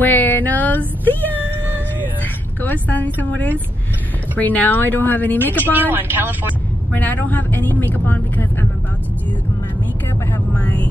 Buenos dias. ¿Cómo están mis amores? Right now I don't have any makeup Continue on. Right now I don't have any makeup on because I'm about to do my makeup. I have my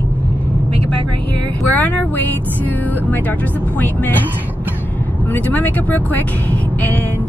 makeup bag right here. We're on our way to my doctor's appointment. I'm gonna do my makeup real quick and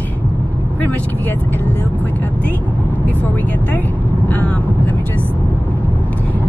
pretty much give you guys a little quick update before we get there. Um, let me just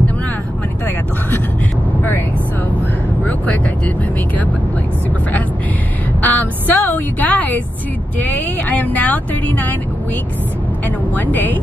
dame una manita de gato. Alright, so real quick, I did my makeup like super fast. Um, so you guys, today I am now 39 weeks and one day.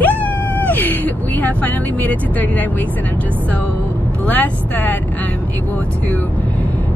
Yay! We have finally made it to 39 weeks and I'm just so blessed that I'm able to,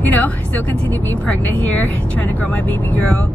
you know, still continue being pregnant here, trying to grow my baby girl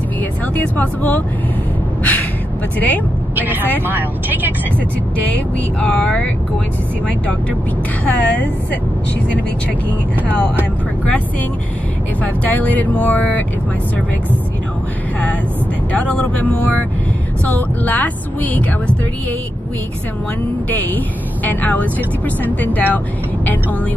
to be as healthy as possible. But today, like I said, mile, take exit. so today we are going to see my doctor because she's going to be checking how I'm progressing, if I've dilated more, if my cervix, you know, has thinned out a little bit more. So last week I was 38 weeks and one day and I was 50% thinned out and only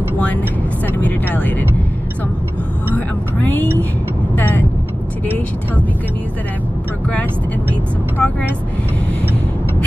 one centimeter dilated. So I'm, I'm praying that today she tells me good news that I've progressed and made some progress.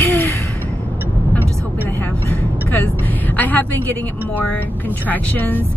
I'm just hoping I have because I have been getting more contractions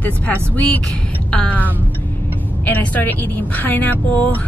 this past week um, and I started eating pineapple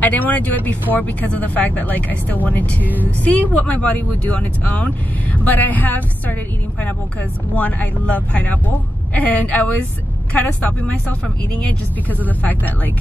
I didn't want to do it before because of the fact that like I still wanted to see what my body would do on its own but I have started eating pineapple because one I love pineapple and I was kind of stopping myself from eating it just because of the fact that like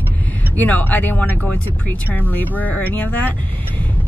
you know I didn't want to go into preterm labor or any of that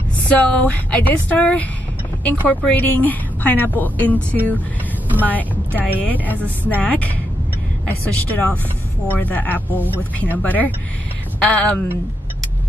so I did start incorporating pineapple into my diet as a snack. I switched it off for the apple with peanut butter. Um,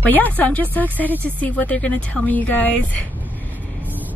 but yeah, so I'm just so excited to see what they're gonna tell me, you guys.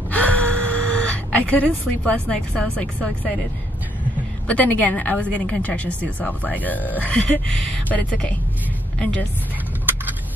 I couldn't sleep last night because I was like so excited. But then again, I was getting contractions too, so I was like, Ugh. but it's okay. I'm just,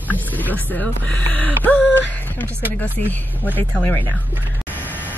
I'm just gonna go so. I'm just gonna go see what they tell me right now.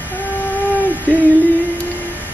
Hi, Daily.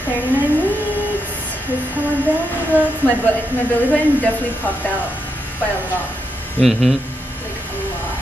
39 weeks. This is how my belly looks. My, butt, my belly button definitely popped out by a lot. Mhm. Like a lot.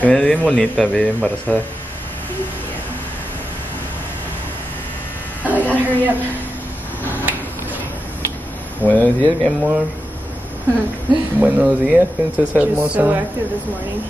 Se ve bien bonita, bien embarazada. Thank you. Oh, I gotta hurry up. Buenos días, mi amor. Buenos días, princesa Just so active this morning.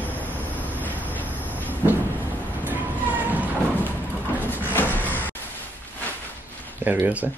Nerviosa.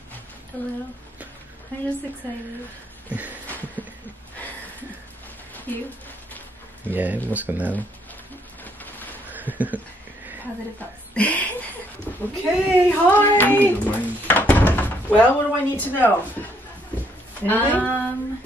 A little. I'm just excited. you? Ya emocionado. Positive thoughts. Okay, hi. Well, what do I need to know? Anything? um,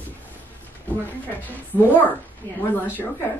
more contractions. More. Yeah. More than last year. Okay.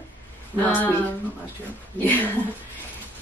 Last Um, week, not last year. Yeah.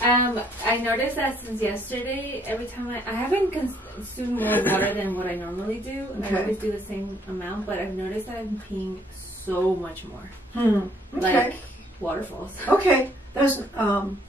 Um, I noticed that since yesterday, every time I, I haven't consumed more water than what I normally do. and I always do the same amount, but I've noticed that I'm peeing so much more. Hmm. Okay. Like waterfalls. okay. There's um,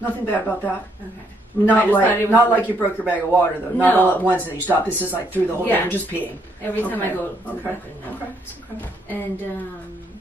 nothing bad about that. Okay. Not like not like- like you broke your bag of water though. Not No. all at once and you stop. This is like through the whole day. Yeah. You're just peeing. Every time I go Okay. bathroom. Okay. Okay. And um,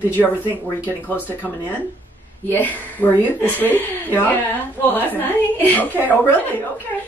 Did you ever think were you getting close to coming in? Yeah. Were you this week? Yeah. Yeah. Well, last Okay. night. Okay. Oh, really? Okay.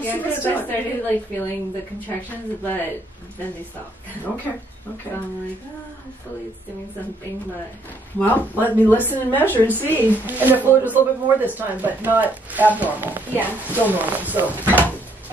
Yeah, because I started like feeling the contractions, but then they stopped. Okay. So Okay. I'm like, oh, hopefully it's doing something, but Well, let me listen and measure and see. And the fluid was a little bit more this time, but not abnormal. yeah, Still normal. So,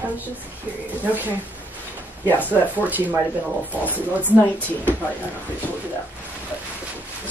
I was just curious. okay. Yeah, so that 14 might have been a little false. Well, it's 19. Probably I don't going to look it up. But-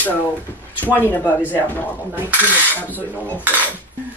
So, 20 and above is abnormal. 19 is absolutely normal for fluid.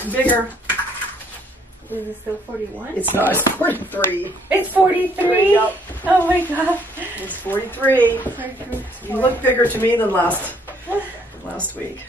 Getting bigger. Is it still 41? It's not. It's 43. It's 43? Yep. Oh my god. It's 43. You look bigger to me than last last week.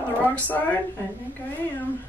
on the wrong side? I think I am.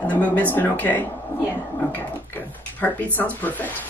And the movement's been okay? Yeah. Okay, good. Heartbeat sounds perfect.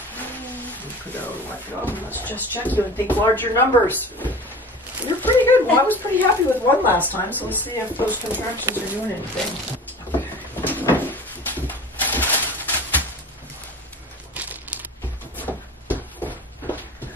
Put it let go. Let's just check you and think larger numbers. You're pretty good. Well, I was pretty happy with one last time, so let's see if those contractions are doing anything. Okay.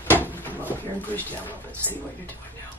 Come up here and push down a little bit, see what you're doing now.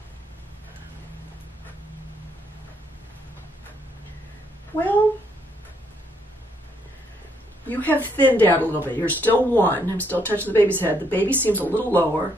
Well, you have thinned out a little bit. You're still one. I'm still touching the baby's head. The baby seems a little lower.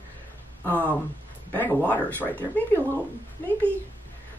Um, bag of water is right there. Maybe a little, maybe,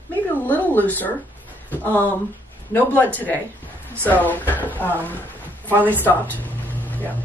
maybe a little looser. Um, no blood today, so um, finally stopped. Yeah.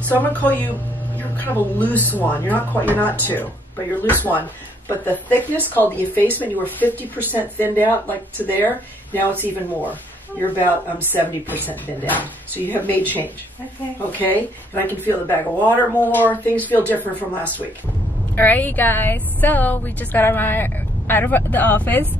So I'm gonna call you. You're kind of a loose one. You're not quite. You're not two, but you're loose one. But the thickness called the effacement. You were 50% thinned out, like to there. Now it's even more. You're about um, 70% thinned out. So you have made change. Okay. Okay, and I can feel the bag of water more. Things feel different from last week. All right, you guys. So we just got out of my out of the office.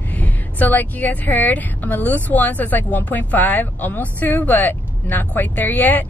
So like you guys heard, I'm a loose one, so it's like 1.5, almost two, but not quite there yet.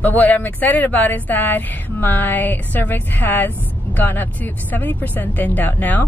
But what I'm excited about is that my cervix has gone up to 70% thinned out now.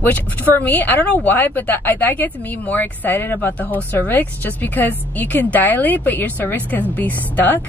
Which for me, I don't know why, but that I, that gets me more excited about the whole cervix, just because you can dilate, but your cervix can be stuck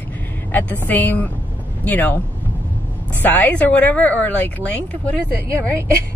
at the same, you know, size or whatever or like length. What is it? Yeah right.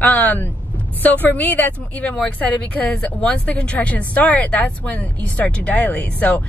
Um so for me that's even more excited because once the contractions start that's when you start to dilate. So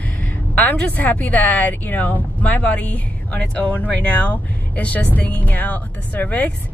i'm just happy that you know my body on its own right now It's just thinning out the cervix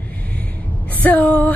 so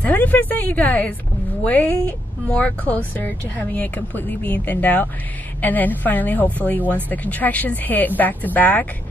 70% you guys way more closer to having it completely being thinned out and then finally hopefully once the contractions hit back to back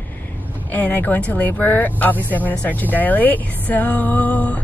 and I go into labor, obviously I'm gonna start to dilate. So,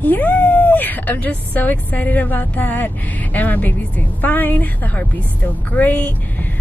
yay! I'm just so excited about that. And my baby's doing fine. The heartbeat's still great.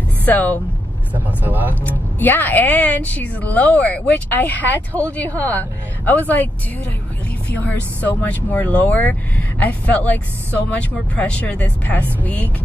So, Está más abajo. yeah, and she's lower, which I had told you, huh? I was like, dude, I really feel her so much more lower. I felt like so much more pressure this past week.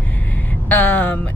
Um,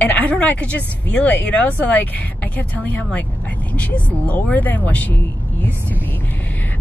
and I don't know, I could just feel it, you know? So like, I kept telling him like, I think she's lower than what she used to be.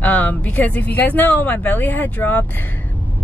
Um, because if you guys know, my belly had dropped,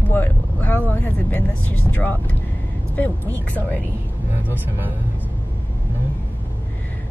what, how long has it been that she's dropped? It's been weeks already. Unas dos semanas. No?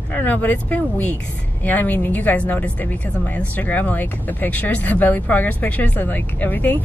I don't know, but it's been weeks. Yeah, I mean, you guys noticed it because of my Instagram, like the pictures, the belly progress pictures, and like everything.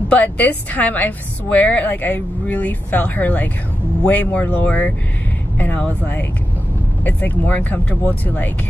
But this time, I swear, like I really felt her like way more lower, and I was like, it's like more uncomfortable to like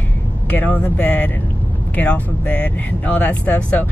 get on the bed and get off of bed and all that stuff. So,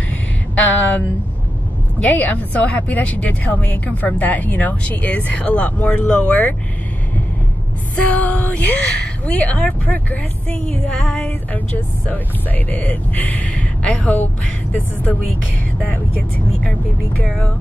um, yay! I'm so happy that she did tell me and confirm that you know she is a lot more lower. So yeah, we are progressing, you guys. I'm just so excited. I hope this is the week that we get to meet our baby girl.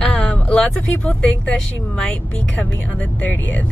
Um, lots of people think that she might be coming on the 30th.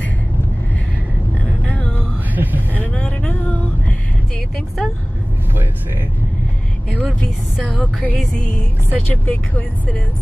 I don't know. I don't know. I don't know. Do you think so? Puede ser. It would be so crazy. Such a big coincidence.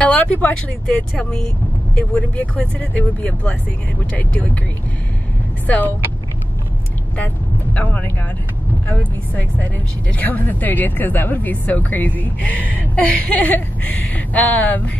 A lot of people actually did tell me it wouldn't be a coincidence, it would be a blessing, which I do agree. So, that, oh my god. I would be so excited if she did come on the 30th because that would be so crazy. um,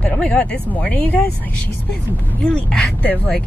but oh my god, this morning, you guys, like she's been really active, like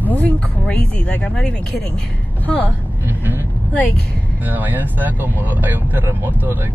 moving crazy. Like, I'm not even kidding. Huh? Ujú. Like, la mañana estaba como hay un terremoto, like.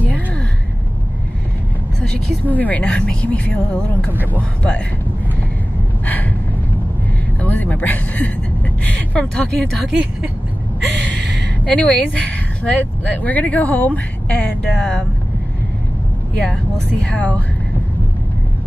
Yeah. So she keeps moving right now and making me feel a little uncomfortable, but I'm losing my breath from talking and talking. Anyways, let, let we're gonna go home and um, yeah, we'll see how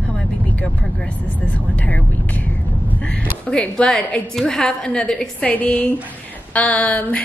how my baby girl progresses this whole entire week. Okay, but I do have another exciting um,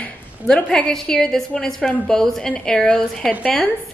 little package here. This one is from Bows and Arrows headbands.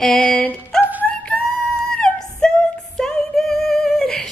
And oh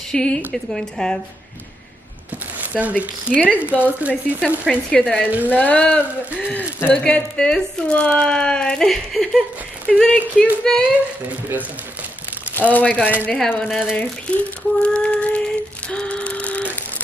she is going to have some of the cutest bows because I see some prints here that I love. Look at this one. Isn't it cute, babe? Bien curioso. Oh my god, and they have another pink one.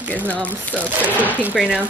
you guys know I'm so obsessed with pink right now.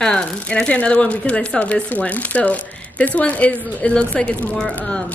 Um, and I say another one because I saw this one. So this one is, it looks like it's more um,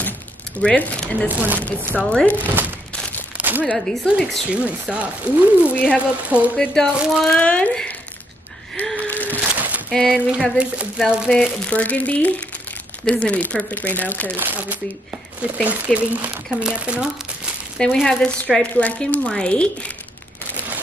ribbed and this one is solid. Oh my god, these look extremely soft. Ooh, we have a polka dot one. And we have this velvet burgundy. This is gonna be perfect right now because obviously with Thanksgiving coming up and all. Then we have this striped black and white.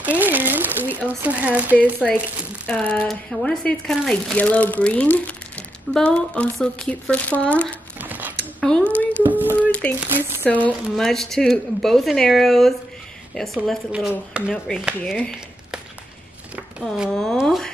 And we also have this like, uh, I wanna say it's kind of like yellow green bow. Also cute for fall. Oh my god, thank you so much to Bows and Arrows. They also left a little note right here. Oh,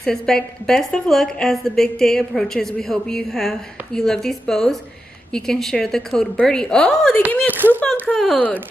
says "Bec- best of luck as the big day approaches. We hope you have you love these bows. You can share the code Birdie. Oh, they gave me a coupon code.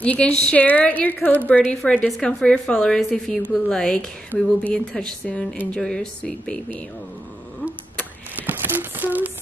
You can share your code Birdie for a discount for your followers if you would like. We will be in touch soon. Enjoy your sweet baby. So sweet.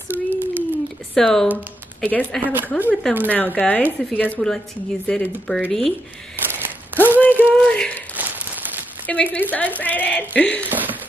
So I guess I have a code with them now, guys. If you guys would like to use it, it's Birdie. Oh my god. It makes me so excited.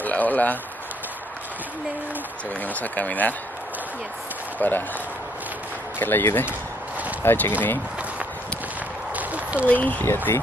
Hola, hola. Hello. So, venimos a caminar Yes. para que la ayude ah, a Chiquini Hopefully. y a ti.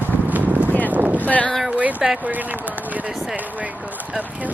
Yeah. But on our way back, we're gonna go on the other side where it goes uphill.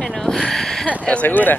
I know. ¿Estás segura?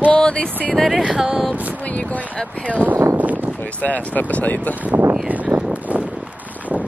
Well, they say that it helps when you're going uphill. Hoy está, está pesadito, Yeah.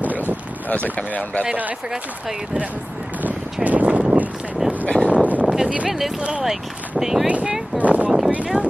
pero vamos a caminar un rato. I know. I forgot to tell you that I was trying to on the other side now. Because even this little like thing right here, where we're walking right now,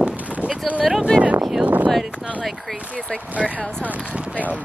it's a little bit uphill, but it's not like crazy. It's like our house, huh? Like, Um,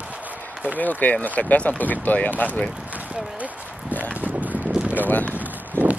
digo que nuestra casa un poquito todavía más, güey. oh really? Ya. Pero bueno,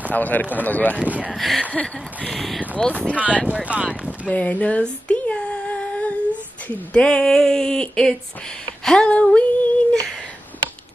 vamos a ver cómo nos va. Yeah. we'll see if that works. Buenos dias. Today it's Halloween.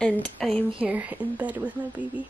And I am here in bed with my baby.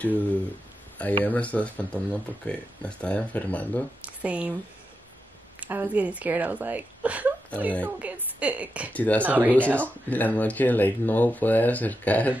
Yo ayer me estaba espantando porque me estaba enfermando. Same. I was getting scared. I was like, please Alright. don't get sick. Si das Not right luces now. en la noche, like, no puede acercar.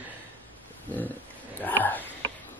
Mm. Ah,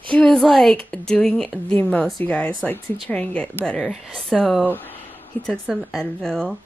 He was like doing the most, you guys, like to try and get better. So he took some Advil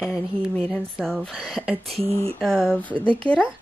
and he made himself a tea of ¿de qué era?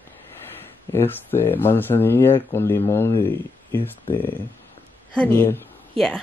Este, manzanilla con limón y este. Honey. miel. Yeah.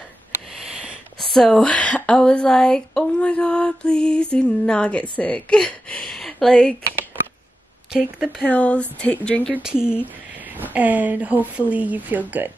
So I was like, oh my god, please do not get sick. like, take the pills, take drink your tea, and hopefully you feel good.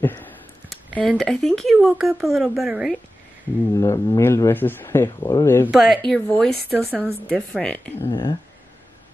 and I think you woke up a little better, right? No, mil veces mejor. But your voice still sounds different. Ya.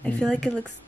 I feel like it looks.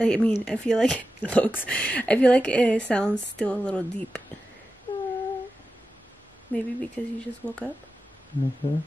I mean, I feel like it looks. I feel like it sounds still a little deep. Maybe because you just woke up. Mhm.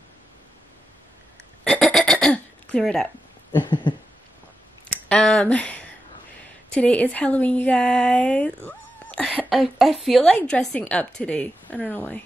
Clear it up. um, today is Halloween, you guys. I I feel like dressing up today. I don't know why.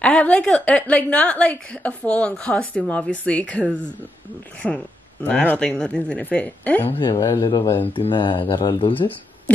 I have like a, a like not like a full on costume, obviously, because I don't think nothing's gonna fit. Eh? Vamos a llevar a Valentina a agarrar dulces.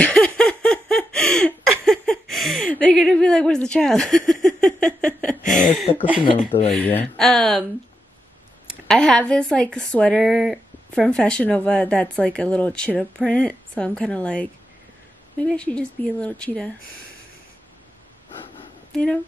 They're gonna be like, "Where's the child?" Está cocinando todavía. Um, I have this like sweater from Fashion Nova that's like a little cheetah print, so I'm kind of like, maybe I should just be a little cheetah. You know,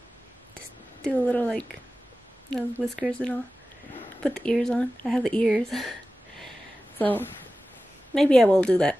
just do a little like those whiskers and all. Put the ears on. I have the ears, so maybe I will do that.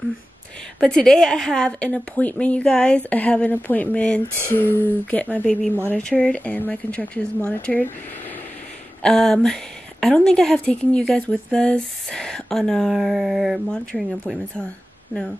But today I have an appointment, you guys. I have an appointment to get my baby monitored and my contractions monitored. Um, I don't think I have taken you guys with us on our monitoring appointments, huh? No.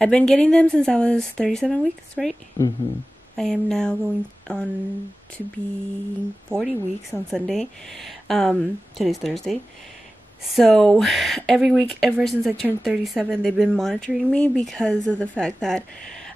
I've been getting them since I was 37 weeks, right? Mhm. I am now going on to be 40 weeks on Sunday. Um, today's Thursday. So every week, ever since I turned 37, they've been monitoring me because of the fact that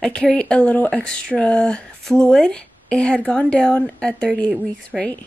I carry a little extra fluid. It had gone down at 38 weeks, right?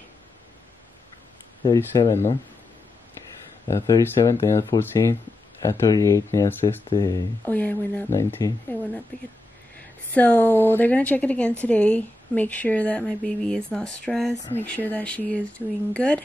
37, ¿no? At 37 tenías 14, at 38 tenías este Oh yeah, it went up. 19. It went up again. So they're gonna check it again today. Make sure that my baby is not stressed. Make sure that she is doing good,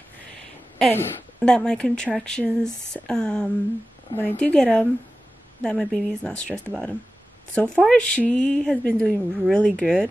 and that my contractions, um, when I do get them, that my baby is not stressed about them. So far, she has been doing really good.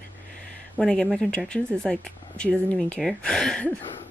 When I get my contractions, it's like she doesn't even care.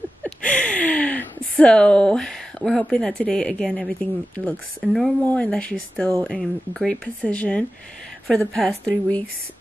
so we're hoping that today again everything looks normal and that she's still in great position for the past three weeks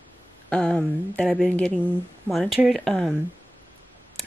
um, that i've been getting monitored. Um,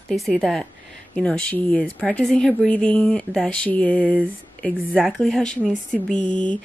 they say that you know she is practicing her breathing that she is exactly how she needs to be.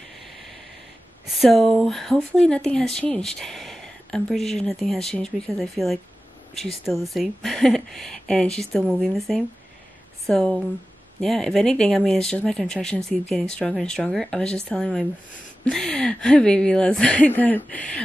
So hopefully nothing has changed. I'm pretty sure nothing has changed because i feel like she's still the same and she's still moving the same so, yeah, if anything, I mean, it's just my contractions keep getting stronger and stronger. I was just telling my my baby last night that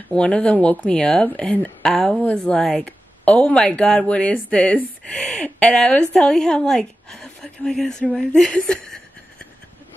one of them woke me up, and I was like, "Oh my god, what is this?" And I was telling him like, "How the fuck am I gonna survive this?"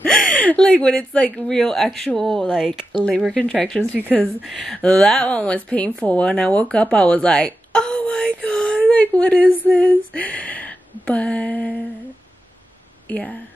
like when it's like real actual like labor contractions because that one was painful when i woke up i was like oh my god like what is this but yeah,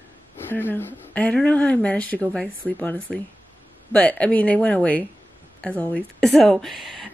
I don't know. I don't know how I managed to go back to sleep, honestly. But I mean, they went away, as always. So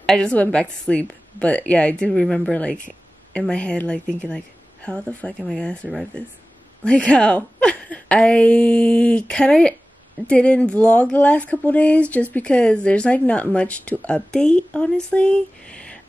I just went back to sleep. But yeah, I do remember like in my head, like thinking like, how the fuck am I gonna survive this? Like how? I kind of didn't vlog the last couple days just because there's like not much to update, honestly.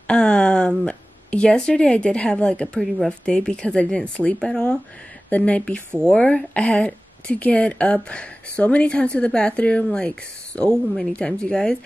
Um, yesterday I did have like a pretty rough day because I didn't sleep at all the night before. I had to get up so many times to the bathroom, like so many times, you guys,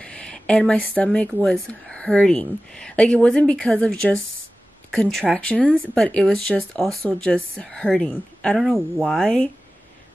and my stomach was hurting. Like it wasn't because of just contractions, but it was just also just hurting. I don't know why.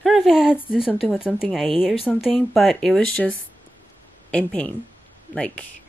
I don't know if it had to do something with something I ate or something, but it was just in pain. Like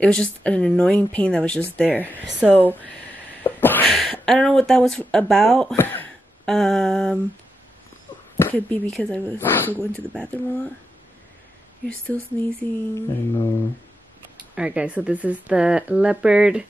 it was just an annoying pain that was just there. So I don't know what that was about. Um, could be because I was also going to the bathroom a lot. You're still sneezing. I know. Alright, guys, so this is the leopard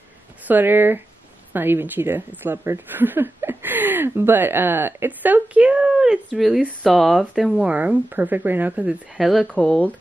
sweater. It's not even cheetah, it's leopard. but uh, it's so cute. It's really soft and warm. Perfect right now because it's hella cold.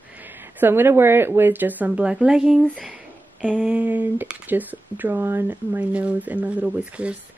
So I'm going to wear it with just some black leggings and just draw on my nose and my little whiskers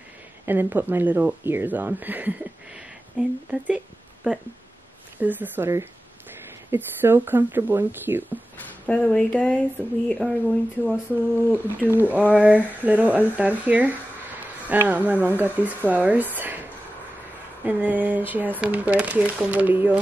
and then put my little ears on. And that's it. But this is the sweater. It's so comfortable and cute. By the way guys we are going to also do our little altar here. Uh, my mom got these flowers. And then she has some bread here con bolillo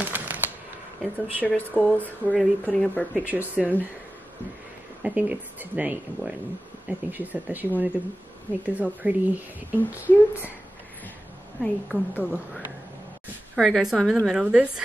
and some sugar skulls. We're gonna be putting up our pictures soon I think it's tonight when I think she said that she wanted to make this all pretty and cute. Ahí con todo. Alright guys, so I'm in the middle of this.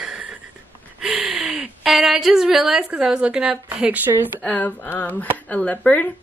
and I just realized because I was looking at pictures of um, a leopard.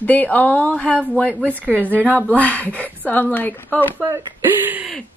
They all have white whiskers. They're not black. So I'm like, oh fuck.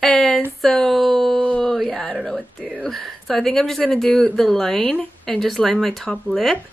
And so, yeah, I don't know what to do. So I think I'm just going to do the line and just line my top lip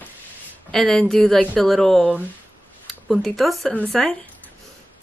and then do like the little puntitos on the side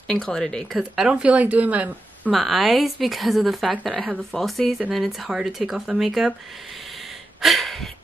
and call it a day. Because I don't feel like doing my my eyes because of the fact that I have the falsies and then it's hard to take off the makeup.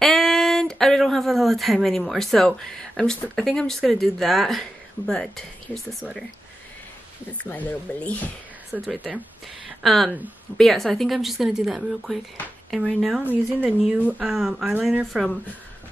And I don't have a lot of time anymore. So I'm just I think I'm just gonna do that. But here's the sweater. It's my little belly. So it's right there. Um but yeah so I think I'm just gonna do that real quick. And right now I'm using the new um, eyeliner from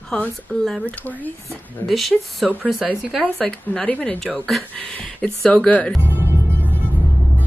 Haus Laboratories. This shit's so precise, you guys. Like, not even a joke. it's so good.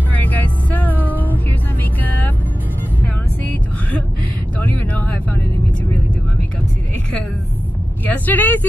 Alright, guys. So, here's my makeup. I honestly don't, don't even know how I found it in me to really do my makeup today. Because yesterday, si,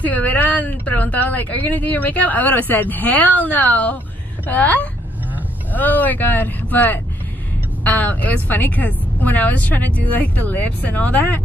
si me hubieran preguntado, like, are you gonna do your makeup? I would have said, hell no. Huh? Oh my god. But um, it was funny because when I was trying to do like the lips and all that,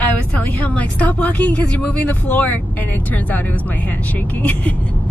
I was telling him like, stop walking because you're moving the floor. And it turns out it was my hand shaking.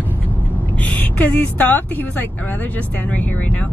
Because he stopped. He was like, I'd rather just stand right here right now.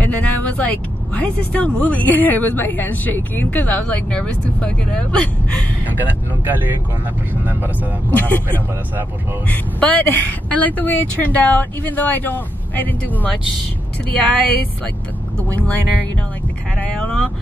And then I was like, why is it still moving? And it was my hand shaking because I was like nervous to fuck it up. Nunca, nunca liguen con una persona embarazada, con una mujer embarazada, por favor. but I like the way it turned out, even though I don't, I didn't do much to the eyes, like the, the wing liner, you know, like the cat eye and all.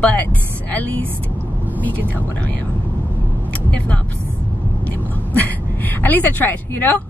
But at least you can tell what I am. If not, at least I tried, you know?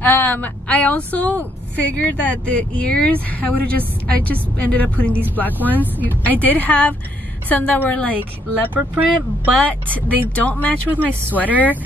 Um, I also figured that the ears, I would have just, I just ended up putting these black ones. I did have some that were like leopard print, but they don't match with my sweater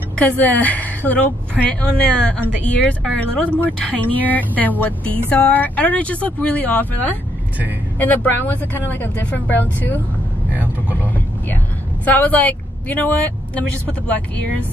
because the little print on the on the ears are a little more tinier than what these are. I don't know, it just look really off, ¿verdad? Sí. And the brown ones are kind of like a different brown too. Yeah, otro color. Yeah. So I was like, you know what? Let me just put the black ears.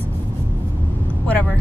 Whatever.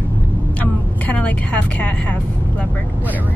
I'm kind of like half cat, half leopard, whatever.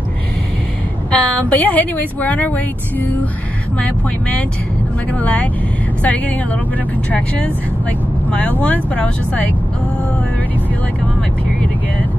Um, but yeah, anyways, we're on our way to my appointment. I'm not gonna lie. I started getting a little bit of contractions, like mild ones, but I was just like, oh, I already feel like I'm on my period again.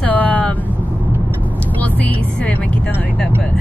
So, um, we'll see si se me quitan ahorita, but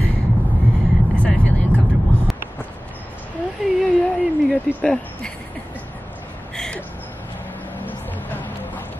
I started feeling uncomfortable. Ay, ay, ay, mi gatita.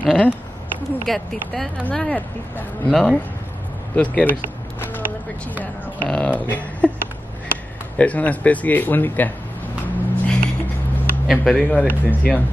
¿Eh? Gatita? I'm not a gatita. I'm ¿No? leopard. ¿Tú qué eres? What. Ah, ok. Es una especie única. En peligro de extinción.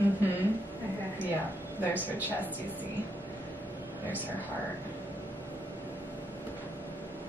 Mm-hmm. Okay. Yeah, there's her chest, you see. There's her heart.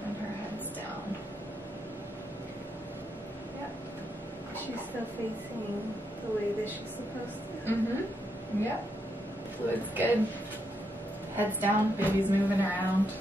And her head's down. Yep. She's still facing the way that she's supposed to. Mm-hmm. Yep. Fluid's good. Head's down, baby's moving around.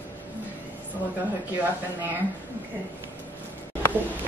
So we'll go hook you up in there. Okay.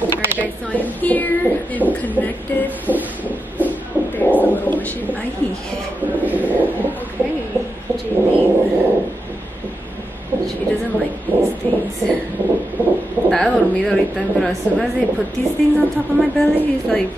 Alright guys, so I am here. I'm connected. There's a little Okay. Jaylene. She doesn't like these things. Estaba dormida ahorita, pero as soon as they put these things on top of my belly, he's like,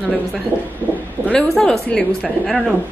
no le gusta. No le gusta o sí le gusta. I don't know.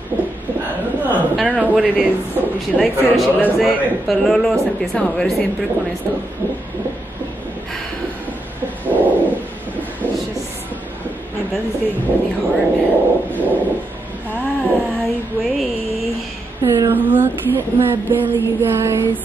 I don't know. I don't know what it is. If she likes it or she loves it. Pero Lolo se empieza a mover siempre con esto. It's just my belly's getting really hard. Ay, güey. Pero look at my belly, you guys.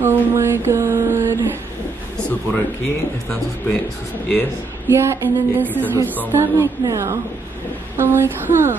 Oh my god. So, por aquí están sus, pe- sus pies. Yeah, and then this is her stomach. now. I'm like, huh.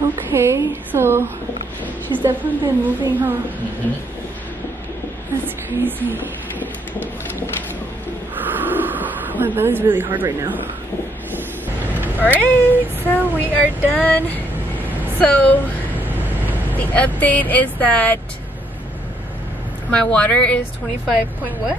Okay, so she's definitely been moving, huh? Mm-hmm. That's crazy. My belly's really hard right now. Alright, so we are done. So the update is that my water is 25 point what?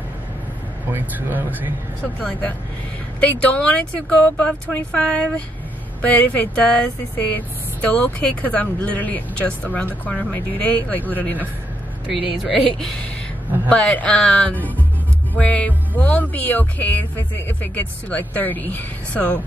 Point two, algo así. something like that. They don't want it to go above 25, but if it does, they say it's still okay because I'm literally just around the corner of my due date, like literally in three days, right? But um, where it won't be okay if it's, if it gets to like 30. So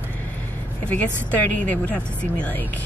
if it gets to 30, they would have to see me like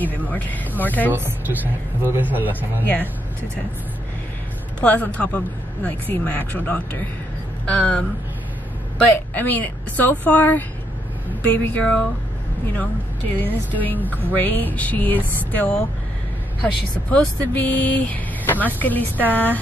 even more more times. Dos veces a la semana. Yeah, two times. Plus on top of like seeing my actual doctor. Um but I mean, so far baby girl, you know, Jaylene is doing great. She is still how she's supposed to be. Más que lista.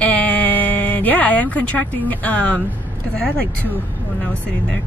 And yeah, I am contracting um because I had like two when I was sitting there.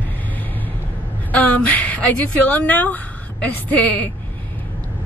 Um I do feel them now. Este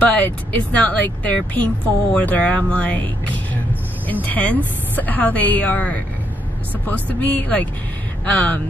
but it's not like they're painful or they're I'm like Intense. intense how they are supposed to be like um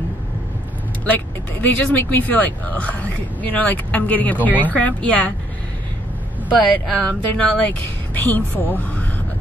like they just make me feel like, ugh, like you know like i'm getting a period Incómoda? cramp yeah but um they're not like painful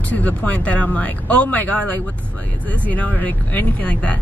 to the point that i'm like oh my god like what the fuck is this you know or like or anything like that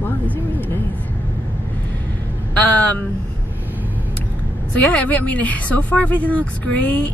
Wow, these are really nice. Um. So yeah, every, I mean, so far everything looks great.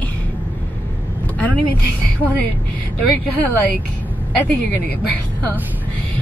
I don't even think they wanted. It. They were kind of like, I think you're gonna get birth, huh?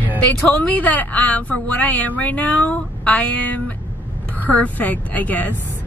Yeah. They told me that um, for what I am right now, I am perfect, I guess,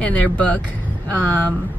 in their book. Um,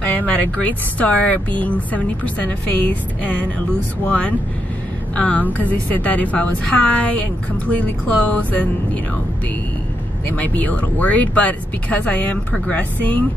I am at a great start, being 70% effaced and a loose one. Because they said that if I was high and completely closed, then you know they they might be a little worried. But it's because I am progressing,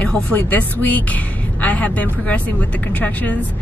and hopefully this week I have been progressing with the contractions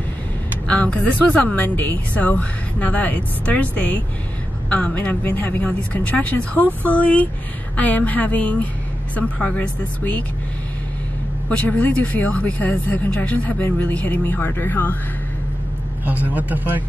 because um, this was on Monday. So now that it's Thursday um, and I've been having all these contractions, hopefully I am having some progress this week, which I really do feel because the contractions have been really hitting me harder, huh? I was like, what the fuck?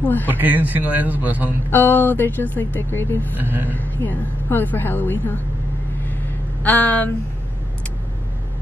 What? ¿Por qué hay un chingo de esos? Pues son. Oh, they're just like decorative. Ajá. Yeah, probably for Halloween, huh? Um,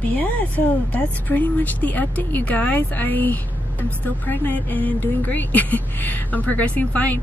but yeah, so that's pretty much the update, you guys. I am still pregnant and doing great. I'm progressing fine.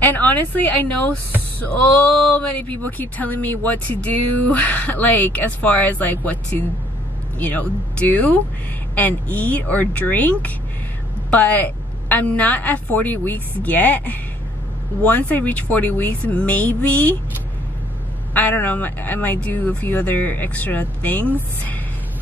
And honestly, I know so many people keep telling me what to do, like as far as like what to, you know, do and eat or drink. But I'm not at 40 weeks yet. Once I reach 40 weeks, maybe I don't know. I might do a few other extra things.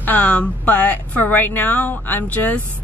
Um, but for right now, I'm just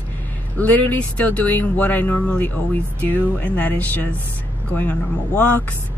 literally still doing what I normally always do, and that is just going on normal walks.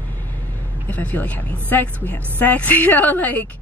If I feel like having sex, we have sex, you know, like,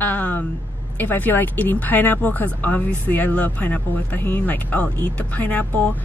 um, if I feel like eating pineapple, because obviously I love pineapple with Tajín, like, I'll eat the pineapple.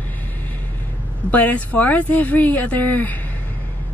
But as far as every other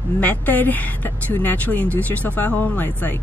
method that to naturally induce yourself at home like it's like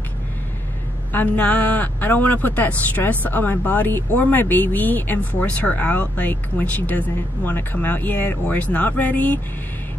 i'm not i don't want to put that stress on my body or my baby and force her out like when she doesn't want to come out yet or is not ready.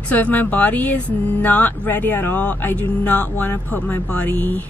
So if my body is not ready at all i do not want to put my body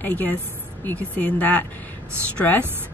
i guess you could say in that stress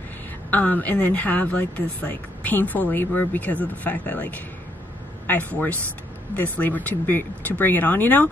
um, and then have like this like painful labor because of the fact that like i forced this labor to be, to bring it on you know?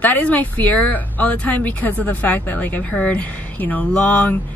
That is my fear all the time because of the fact that like I've heard you know long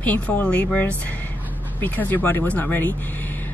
painful labors because your body was not ready.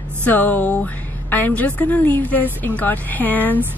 So I'm just gonna leave this in God's hands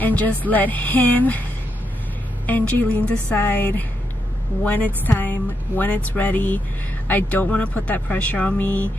and just let him and Jaylene decide when it's time when it's ready. I don't want to put that pressure on me.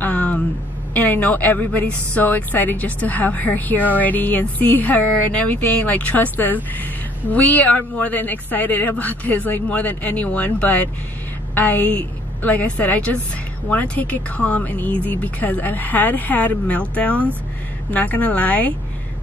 Um, and I know everybody's so excited just to have her here already and see her and everything like trust us. We are more than excited about this like more than anyone but I like I said I just want to take it calm and easy because I've had had meltdowns not gonna lie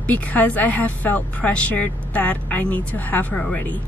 because I have felt pressured that I need to have her already.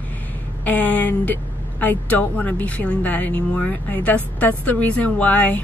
And I don't want to be feeling that anymore. I, that's that's the reason why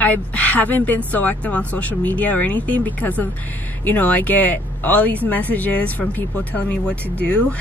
I haven't been so active on social media or anything because of, you know, I get all these messages from people telling me what to do.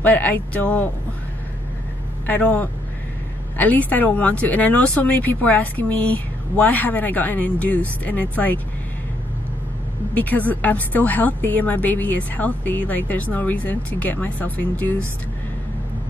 But I don't, I don't, at least I don't want to. And I know so many people are asking me, why haven't I gotten induced? And it's like, because I'm still healthy and my baby is healthy, like there's no reason to get myself induced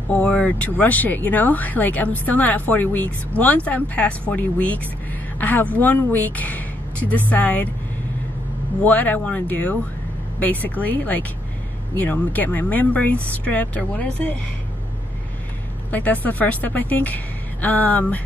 or to rush it, you know? Like I'm still not at 40 weeks. Once I'm past 40 weeks, I have one week to decide what I want to do, basically. Like, you know, get my membrane stripped or what is it? Like that's the first step, I think. Um,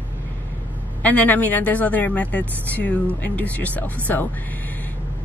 and then, I mean, there's other methods to induce yourself. So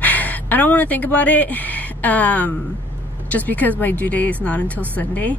I don't want to think about it um, just because my due date is not until Sunday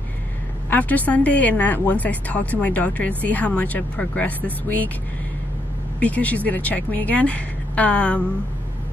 after Sunday and that once I talk to my doctor and see how much I've progressed this week because she's gonna check me again um,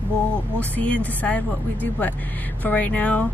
we'll we'll see and decide what we do but for right now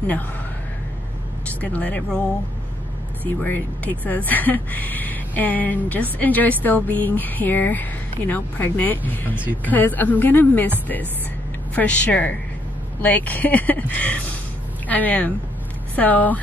no. Just gonna let it roll see where it takes us and just enjoy still being here you know pregnant because I'm gonna miss this for sure. Like I am. So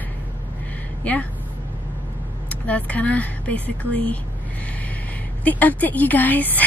yeah that's kind of basically the update you guys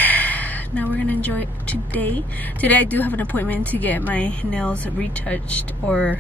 now we're gonna enjoy today today I do have an appointment to get my nails retouched or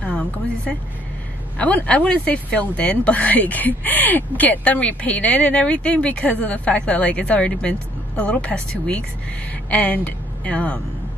um, ¿cómo se dice? I wouldn't, I wouldn't say filled in, but like get them repainted and everything because of the fact that like it's already been a little past two weeks, and um,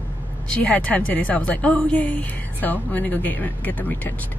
she had time today, so I was like, oh yay! So I'm gonna go get get them retouched.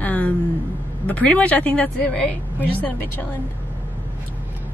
Um, but pretty much, I think that's it, right? We're just gonna be chilling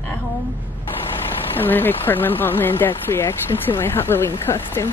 at home. I'm gonna record my mom and dad's reaction to my Halloween costume.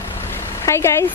Hi guys.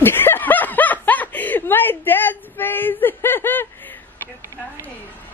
my dad's face.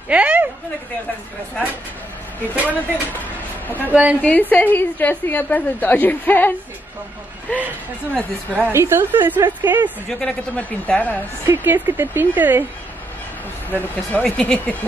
¿Eh? Valentín said he's dressing up as a Dodger fan. Eso no es disfraz. ¿Y tú tu disfraz qué es? Pues yo quería que tú me pintaras ¿Qué quieres que te pinte de? pues, de lo que soy.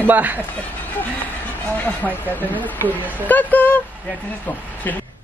Va. oh my god, te ves curioso. Coco. Ya, ¿qué es esto?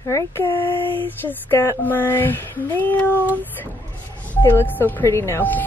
Alright guys, just got my nails. They look so pretty now.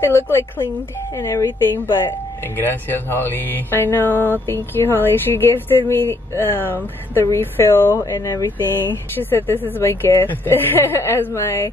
they look like cleaned and everything, but And Gracias, Holly. I know, thank you Holly. She gifted me um, the refill and everything. She said this is my gift as my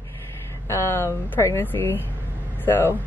um, pregnancy. So,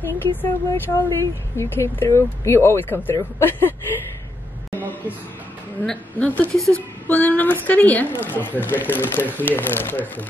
thank you so much Holly. You came through. You always come through. no, ¿No te quises poner una mascarilla? ya que usted suya se la puesto.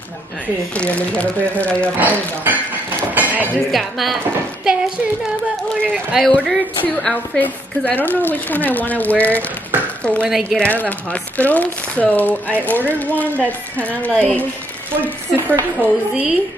Sí, sí, yo le dije al otro día se la iba a poner. I just got my Fashion Nova order. I ordered two outfits because I don't know which one I want to wear for when I get out of the hospital. So I ordered one that's kind of like super cozy,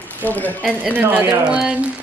and, and another one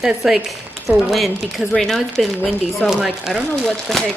that's like for wind because right now it's been windy. So I'm like, I don't know what the heck,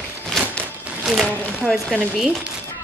you know, how it's gonna be.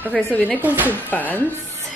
Okay, so viene con su pants,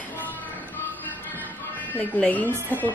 like leggings type of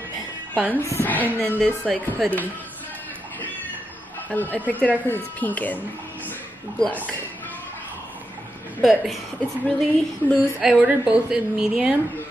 pants, and then this like hoodie. I, I picked it out because it's pink and black. But it's really loose. I ordered both in medium.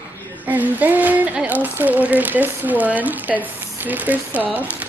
And then I also ordered this one that's super soft.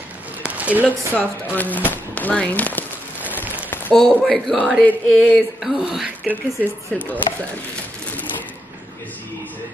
It looks soft online. Oh my god, it is. Oh, creo que es este es el.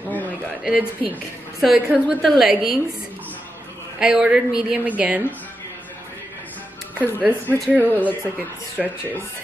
Oh my god, and it's pink. So it comes with the leggings. I ordered medium again. Because this material looks like it stretches.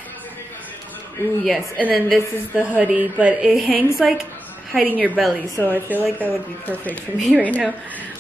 Ooh, yes. And then this is the hoodie, but it hangs like hiding your belly. So I feel like that would be perfect for me right now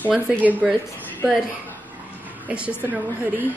once I give birth. But it's just a normal hoodie.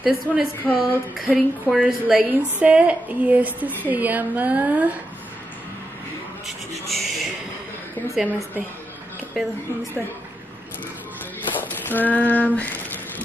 This one is called Cutting Corners Legging Set. Y este se llama... ¿Cómo se llama este? ¿Qué pedo? ¿Dónde está? Um,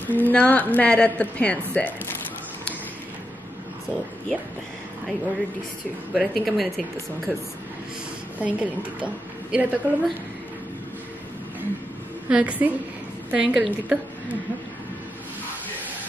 not mad at the pants set. So, yep, I ordered these two. But I think I'm gonna take this one because está bien calientito. Mira, tócalo más. ¿Ah, que sí? Está bien calientito.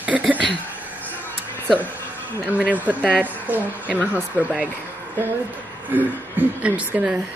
so, I'm gonna put that in my hospital bag. I'm just gonna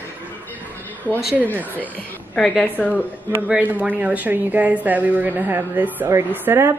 wash it and that's it. Alright guys, so remember in the morning I was showing you guys that we were gonna have this already set up.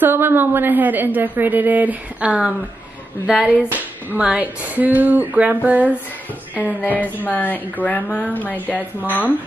So my mom went ahead and decorated it. Um, that is my two grandpas and then there's my grandma, my dad's mom.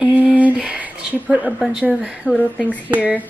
And she put a bunch of little things here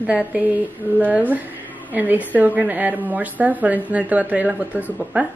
that they love and they still gonna add more stuff. Valentina ahorita va a traer la foto de su papá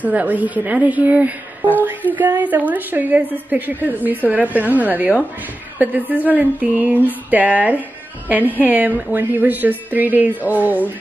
so that way he can add it here. Oh, you guys, I want to show you guys this picture because mi suegra apenas me la dio. But this is Valentin's dad and him when he was just three days old.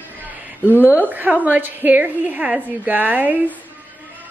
Look how much hair he has, you guys.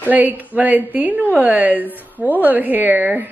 Like, Valentin was full of hair.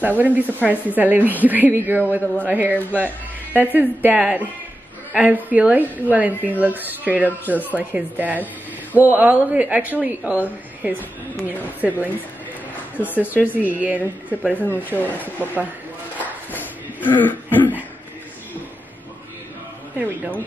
So I wouldn't be surprised if sale mi baby girl with a lot of hair, but that's his dad. I feel like Valentin looks straight up just like his dad. Well, all of it, actually, all of his, you know, siblings. Sus sisters y él se parecen mucho a su papá. there we go.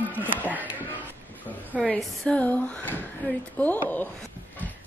Look at that. Alright, so, already, oh.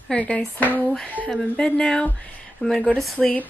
Alright guys, so I'm in bed now. I'm gonna go to sleep.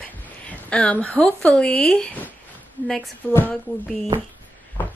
Um, hopefully, next vlog will be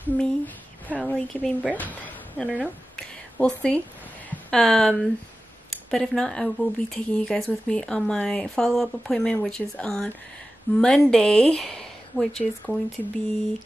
me probably giving birth. I don't know. We'll see. Um, But if not, I will be taking you guys with me on my follow up appointment, which is on Monday, which is going to be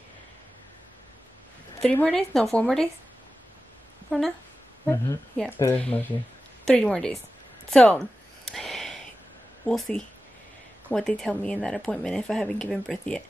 three more days? No, four more days from now. Ujú. Yeah, Tres más, sí. three more days. So we'll see what they tell me in that appointment if I haven't given birth yet.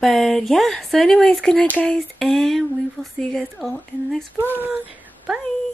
But yeah, so anyways, good night guys and we will see you guys all in the next vlog. Bye!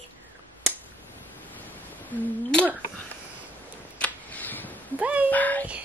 Mwah. Bye! Bye.